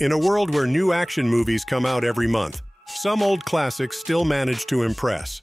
In a world where new action movies come out every month, some old classics still manage to impress.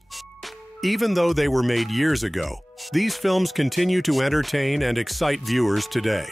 Even though they were made years ago, these films continue to entertain and excite viewers today.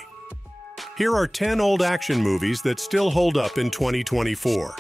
Here are 10 old action movies that still hold up in 2024.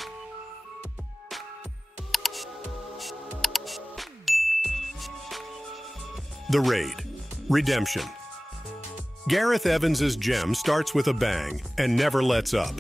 The Raid Redemption Gareth Evans's gem starts with a bang and never lets up.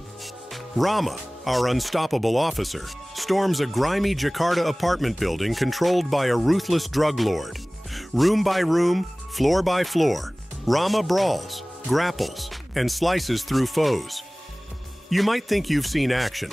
Rama, our unstoppable officer, storms a grimy Jakarta apartment building controlled by a ruthless drug lord. Room by room, floor by floor, Rama brawls, grapples, and slices through foes. You might think you've seen action,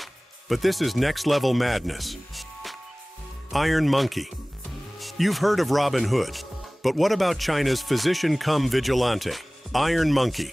but this is next-level madness. Iron Monkey You've heard of Robin Hood, but what about China's physician-cum vigilante, Iron Monkey?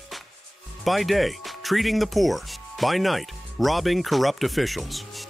By day, treating the poor. By night, robbing corrupt officials.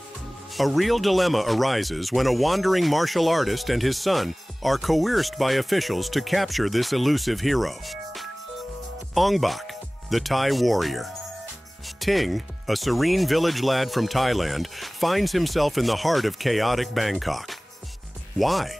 A real dilemma arises when a wandering martial artist and his son are coerced by officials to capture this elusive hero. Ong Bak, the Thai warrior. Ting, a serene village lad from Thailand, finds himself in the heart of chaotic Bangkok. Why?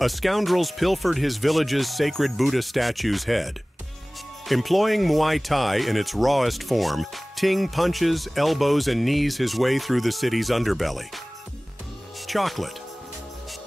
A scoundrel's pilfered his village's sacred Buddha statue's head. Employing Muay Thai in its rawest form, Ting punches, elbows, and knees his way through the city's underbelly. Chocolate.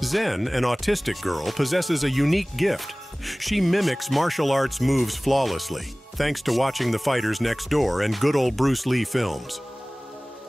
Zen, an autistic girl, possesses a unique gift. She mimics martial arts moves flawlessly, thanks to watching The Fighters Next Door and good old Bruce Lee films.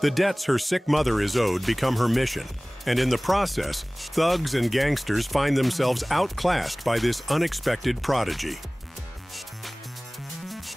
The debts her sick mother is owed become her mission, and in the process, thugs and gangsters find themselves outclassed by this unexpected prodigy.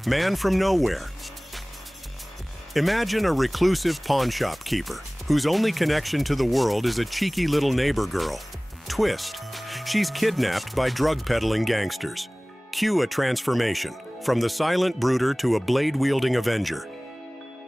Man from Nowhere Imagine a reclusive pawn shop keeper whose only connection to the world is a cheeky little neighbor girl. Twist. She's kidnapped by drug-peddling gangsters. Cue a transformation, from the silent brooder to a blade-wielding avenger.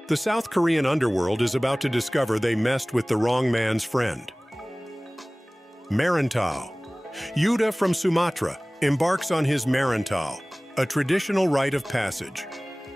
The South Korean underworld is about to discover they messed with the wrong man's friend. Merantau. Yuda from Sumatra embarks on his Merantau, a traditional rite of passage.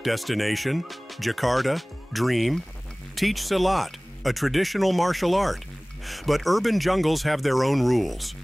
Destination, Jakarta, Dream. Teach Silat, a traditional martial art. But urban jungles have their own rules.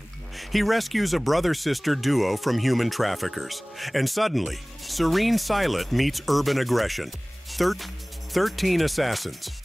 He rescues a brother-sister duo from human traffickers. And suddenly, Serene Silat meets urban aggression. Thir 13 assassins.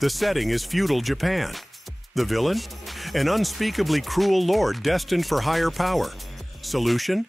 The setting is feudal Japan. The villain? An unspeakably cruel lord destined for higher power. Solution?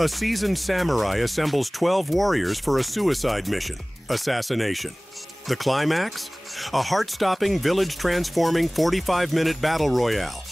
A seasoned samurai assembles 12 warriors for a suicide mission, assassination. The climax? A heart-stopping, village-transforming 45-minute battle royale.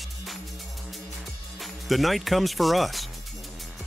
The night comes for us.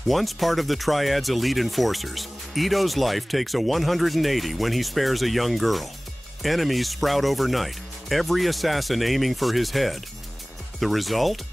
Once part of the Triad's elite enforcers, Ito's life takes a 180 when he spares a young girl. Enemies sprout overnight, every assassin aiming for his head. The result?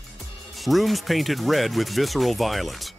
Rooms painted red with visceral violence.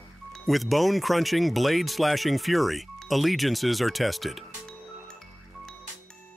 With bone-crunching, blade-slashing fury, allegiances are tested.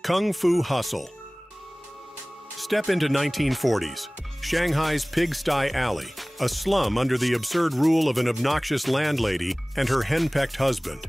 Kung Fu Hustle Step into 1940s, Shanghai's Pigsty Alley, a slum under the absurd rule of an obnoxious landlady and her henpecked husband.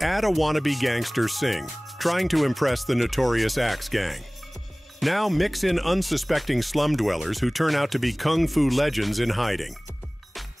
Add a wannabe gangster Sing, trying to impress the notorious Axe Gang. Now mix in unsuspecting slum dwellers who turn out to be kung fu legends in hiding.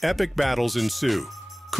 Epic battles ensue.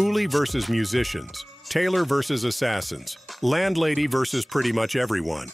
Coolie versus musicians, tailor versus assassins, landlady versus pretty much everyone.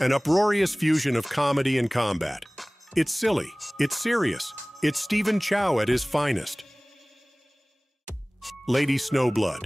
An uproarious fusion of comedy and combat. It's silly, it's serious, it's Stephen Chow at his finest. Lady Snowblood.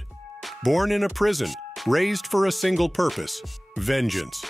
Born in a prison, raised for a single purpose, vengeance.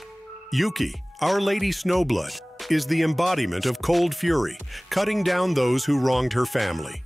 Yuki, Our Lady Snowblood, is the embodiment of cold fury, cutting down those who wronged her family.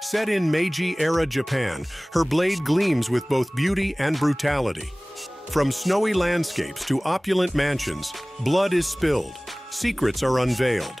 Set in Meiji-era Japan, her blade gleams with both beauty and brutality. From snowy landscapes to opulent mansions, blood is spilled, secrets are unveiled.